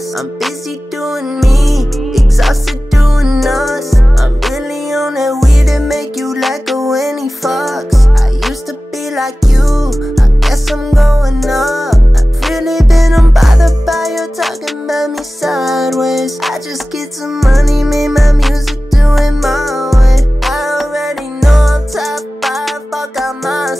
discuss. I'm busy doing me, exhausted doing us. I'm really on that weed that make you like a Winnie Fox. I used to be like you, I guess I'm going up. I've really been unbothered by your talking about me sideways. I just get some money, make my music do it my way. I already know I'm top five, fuck out my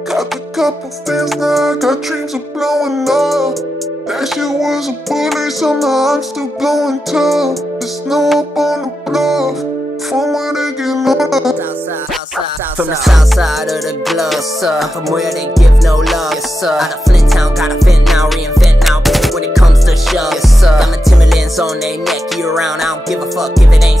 Got a couple fans now, got dreams of blowing up. That shit was a bully, somehow I'm still going tough. There's no up on the bluff, from where they get up. From the south side of the glove, sir. From where they give no love, yes, sir. Out of Flint Town, gotta fit now, reinvent now, when it comes to shove, yes, sir. Got my Timberlands on they neck year round, I don't give a fuck if it ain't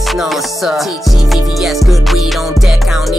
snow, yes, sir. TG, VVS, good weed on deck, I don't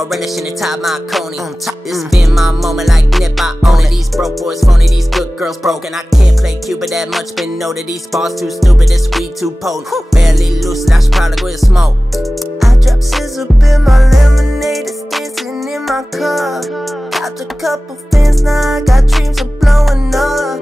on me, I'm a relish in the top my coney. On top, This mm. been my moment like Nip, I own it. These broke boys phony, these good girls broken. I can't play Cupid that much, been noted. These bars too stupid, this weed too potent. Barely loose, I should probably quit smoke. I drop scissors in my lemonade, it's dancing in my car. Popped a couple fans, now I got dreams of blowing up.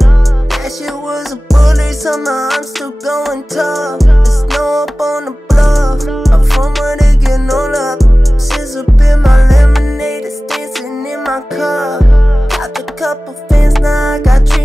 That shit was a bully, somehow I'm still going tough. Couple fans, now I got dreams